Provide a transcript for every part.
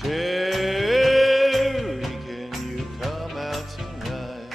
Can you come out tonight?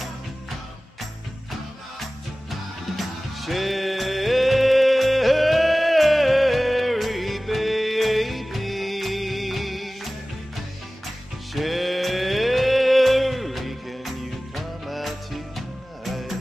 Baby. Can you come out tonight?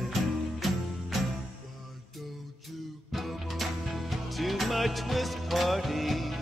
Why don't you come to my twist party?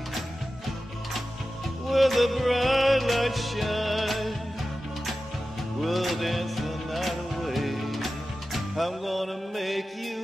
Where the bright lights shine. We'll dance the night away. I'm gonna make you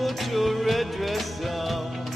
Put your red dress on.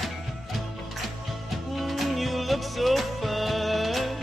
Mm, you look so fine.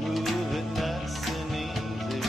Move it nice and easy.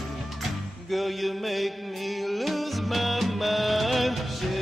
Girl, you make me lose my mind. Sherry,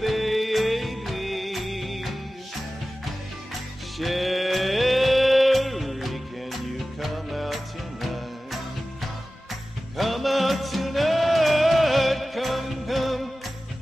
baby. Sherry.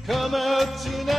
come out tonight.